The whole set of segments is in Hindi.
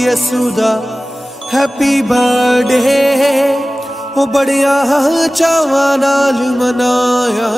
ਯਸੂਦਾ ਹੈਪੀ ਬਰਥਡੇ ਉਹ ਬੜਿਆ ਚਾਵਾਂ ਨਾਲ ਮਨਾਇਆ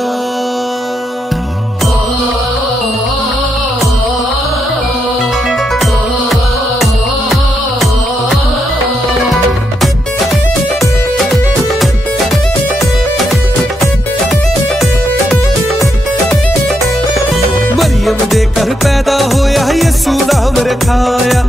ਮਰੀਮ ਦੇ ਘਰ ਪੈਦਾ ਹੋਇਆ ਯਿਸੂ ਨਾਮ ਰਖਾਇਆ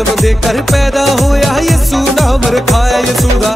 सेव दे कर पैदा होया यसु नाम रखाया यसुदा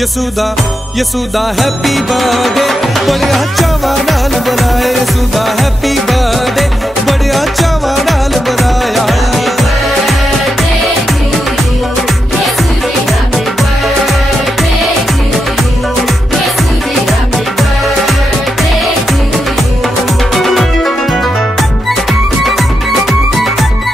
यसुदा यसूदा हैप्पी बर्थडे बड़ा अच्छा चावा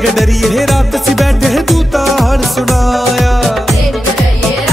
गडरिए रात सी बैठे तू तार सुनाया तिन गडरिए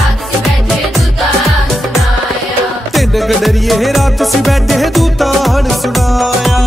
रात सी बैठे तू तार सुनाया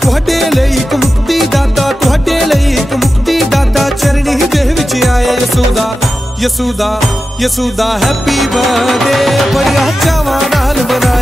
ਤੁਹਾਡੇ ਲਈ ਇੱਕ ਮੁਕਤੀ ਦਾਤਾ, ਤੁਹਾਡੇ ਲਈ ਇੱਕ ਮੁਕਤੀ ਦਾਤਾ। ਚਰਣੀ ਦੇ ਵਿੱਚ ਆਏ ਯਸੂਦਾ ਯਸੂਦਾ ਯਸੂਦਾ ਹੈਪੀ ਬਰਥਡੇ। ਬੜੀਆਂ ਚਾਵਾਂ ਨਾਲ ਮਨਾ